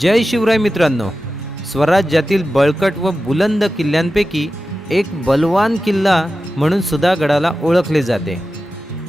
जय शिवराय मित्रांनो. स्वराज्यातील बळकट व बुलंद किल्ल्यांपैकी एक बलवान किल्ला म्हणून सुधागडाला ओळखले जाते.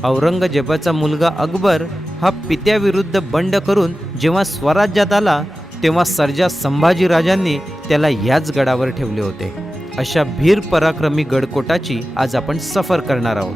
औरंगजेबाचा मुलगा अकबर हा पित्याविरुद्ध बंड करून जेव्हा स्वराज्यात आला तेव्हा सर्जा संभाजीराजांनी त्याला याच गडावर ठेवले होते. अशा भीर पराक्रमी गडकोटाची आज आपण सफर करणार आहोत.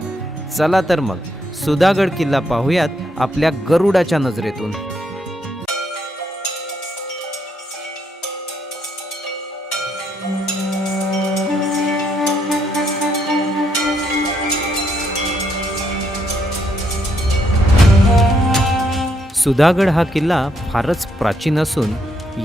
चला तर मग सुधागड किल्ला पाहूयात आपल्या गरुडाच्या नजरेतून. सुधागड हा किल्ला फारच प्राचीन असून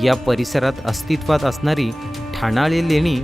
या परिसरात अस्तित्वात असणारी ठाणाळे लेणी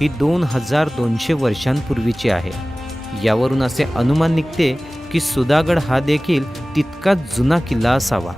ही दोन हजार दोनशे वर्षांपूर्वीची आहे. यावरून असे अनुमान निघते की सुधागड हा देखील तितकाच जुना किल्ला असावा.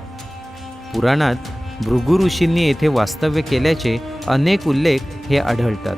पुराणात भृगु ऋषींनी येथे वास्तव्य केल्याचे अनेक उल्लेख हे आढळतात.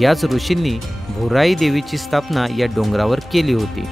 याच ऋषींनी भोराई देवीची स्थापना या डोंगरावर केली होती.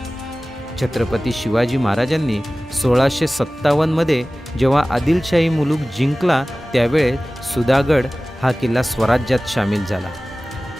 छत्रपती शिवाजी महाराजांनी सोळाशे सत्तावन्नमध्ये जेव्हा आदिलशाही मुलूक जिंकला त्यावेळेस सुधागड हा किल्ला स्वराज्यात सामील झाला.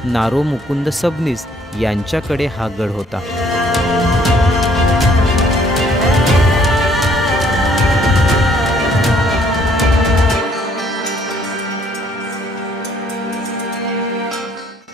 नारो मुकुंद सबनीस यांच्याकडे हा गड होता.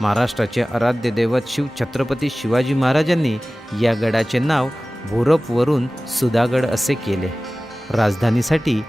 महाराष्ट्राचे आराध्य दैवत शिव छत्रपती शिवाजी महाराजांनी या गडाचे नाव भोरपवरून सुधागड असे केले. राजधानीसाठी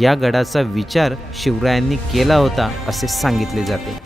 या गडाचा विचार शिवरायांनी केला होता असे सांगितले जाते.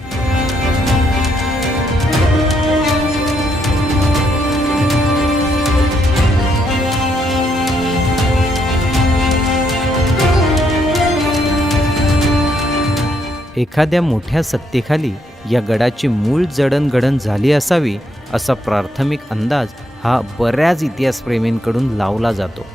एखाद्या मोठ्या सत्तेखाली या गडाची मूळ जडणघडण झाली असावी असा प्राथमिक अंदाज हा बऱ्याच इतिहासप्रेमींकडून लावला जातो.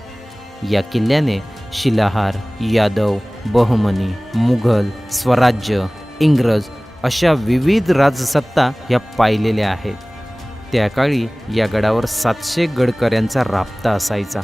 या किल्ल्याने शिलाहार यादव बहमनी मुघल स्वराज्य इंग्रज अशा विविध राजसत्ता या पाहिलेल्या आहेत. त्या काळी या गडावर सातशे गडकऱ्यांचा राबता असायचा.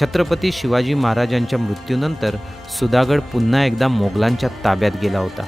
छत्रपती शिवाजी महाराजांच्या मृत्यूनंतर सुधागड पुन्हा एकदा मोगलांच्या ताब्यात गेला होता.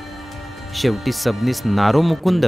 शेवटी सबनीस नारो मुकुंद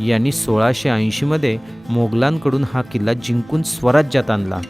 यांनी सोळाशे ऐंशीमध्ये मोगलांकडून हा किल्ला जिंकून स्वराज्यात आणला.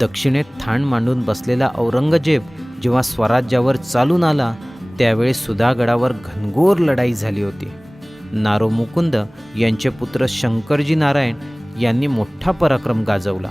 दक्षिणेत थाण मांडून बसलेला औरंगजेब जेव्हा स्वराज्यावर चालून आला त्यावेळी सुधागडावर घनघोर लढाई झाली होती. नारो मुकुंद यांचे पुत्र शंकरजी नारायण यांनी मोठा पराक्रम गाजवला.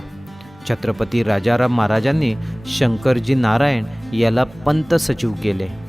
छत्रपती राजाराम महाराजांनी शंकरजी नारायण याला पंत सचिव केले.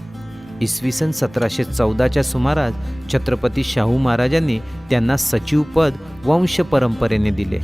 इसवी सन सतराशे चौदाच्या सुमारास छत्रपती शाहू महाराजांनी त्यांना सचिवपद वंश परंपरेने दिले.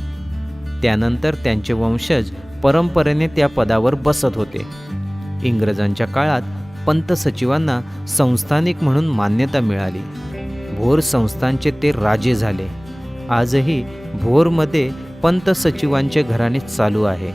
त्यानंतर त्यांचे वंशज परंपरेने त्या पदावर बसत होते. इंग्रजांच्या काळात पंत सचिवांना संस्थानिक म्हणून मान्यता मिळाली. भोर संस्थांचे ते राजे झाले. आजही भोरमध्ये पंत सचिवांचे घराणे चालू आहे.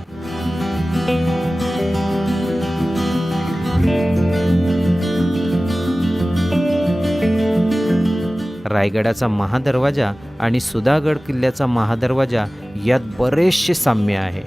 रायगडाचा महादरवाजा आणि सुधागड किल्ल्याचा महादरवाजा यात बरेचसे साम्य आहे.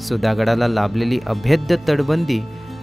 सुधागडाला लाभलेली अभेद्य तटबंदी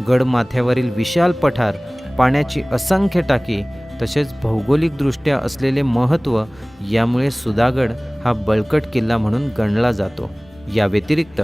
गडमाथ्यावरील विशाल पठार पाण्याची असंख्य टाकी तसेच भौगोलिकदृष्ट्या असलेले महत्त्व यामुळे सुधागड हा बळकट किल्ला म्हणून गणला जातो. या व्यतिरिक्त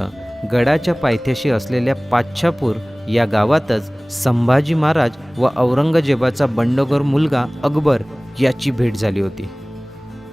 गडाच्या पायथ्याशी असलेल्या पाच्छापूर या गावातच संभाजी महाराज व औरंगजेबाचा बंडखोर मुलगा अकबर याची भेट झाली होती.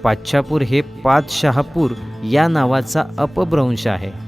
पाच्छापूर हे पातशहापूर या नावाचा अपभ्रंश आहे.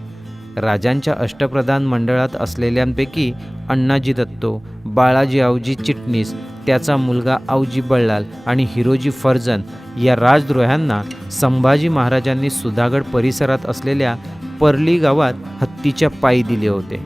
राजांच्या अष्टप्रधान मंडळात असलेल्यांपैकी अण्णाजी दत्तो बाळाजी आवजी चिटणीस त्याचा मुलगा आवजी बल्लाल आणि हिरोजी फर्जन या राजद्रोह्यांना संभाजी महाराजांनी सुधागड परिसरात असलेल्या पर्ली गावात हत्तीच्या पायी दिले होते.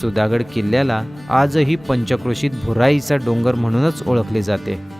सुधागड किल्ल्याला आजही पंचक्रोशीत भुराईचा डोंगर म्हणूनच ओळखले जाते.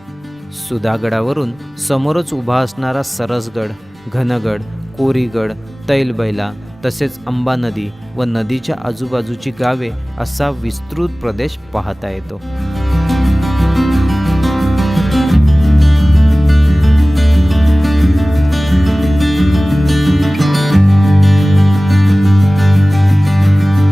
सुधागडावरून समोरच उभा असणारा सरसगड घनगड कोरीगड तैलबैला तसेच अंबा नदी व नदीच्या आजूबाजूची गावे असा विस्तृत प्रदेश पाहता येतो.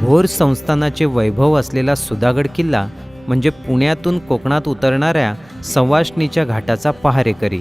भोर संस्थानाचे वैभव असलेला सुधागड किल्ला म्हणजे पुण्यातून कोकणात उतरणाऱ्या सवाष्णीच्या घाटाचा पहारेकरी.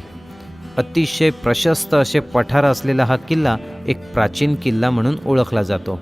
अतिशय प्रशस्त असे पठार असलेला हा किल्ला एक प्राचीन किल्ला म्हणून ओळखला जातो.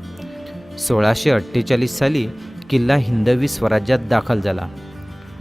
सोळाशे अठ्ठेचाळीस साली किल्ला हिंदवी स्वराज्यात दाखल झाला.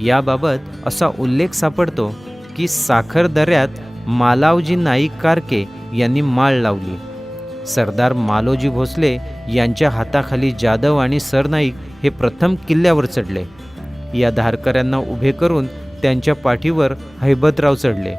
याबाबत असा उल्लेख सापडतो की साखर दऱ्यात मालावजी नाईक कारके यांनी माळ लावली. सरदार मालोजी भोसले यांच्या हाताखाली जाधव आणि सरनाईक हे प्रथम किल्ल्यावर चढले. या धारकऱ्यांना उभे करून त्यांच्या पाठीवर हैबतराव चढले.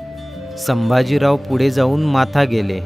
संभाजीराव पुढे जाऊन माथा गेले.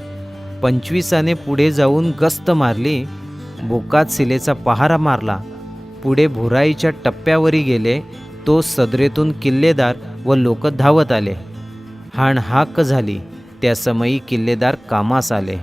पंचवीसाने पुढे जाऊन गस्त मारली. बोकात सिलेचा पहारा मारला. पुढे भुराईच्या टप्प्यावरी गेले. तो सदरेतून किल्लेदार व लोक धावत आले. हाण हाक झाली. त्या समयी किल्लेदार कामास आले.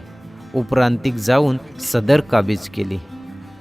उपरांतिक जाऊन सदर काबीज केली.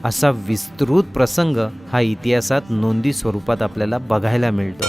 असा विस्तृत प्रसंग हा इतिहासात नोंदी स्वरूपात आपल्याला बघायला मिळतो.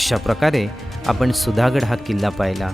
अशा प्रकारे आपण सुधागड हा किल्ला पाहिला.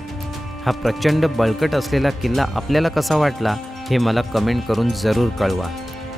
हा प्रचंड बळकट असलेला किल्ला आपल्याला कसा वाटला हे मला कमेंट करून जरूर कळवा.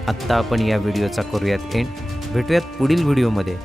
आत्ता आपण या व्हिडिओचा करूयात एंड. भेटूयात पुढील व्हिडिओमध्ये.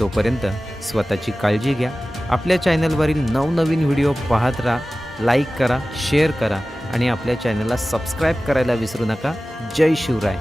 तोपर्यंत स्वतःची काळजी घ्या. आपल्या चॅनलवरील नवनवीन व्हिडिओ पाहत राहा लाईक करा शेअर करा आणि आपल्या चॅनलला सबस्क्राईब करायला विसरू नका. जय शिवराय.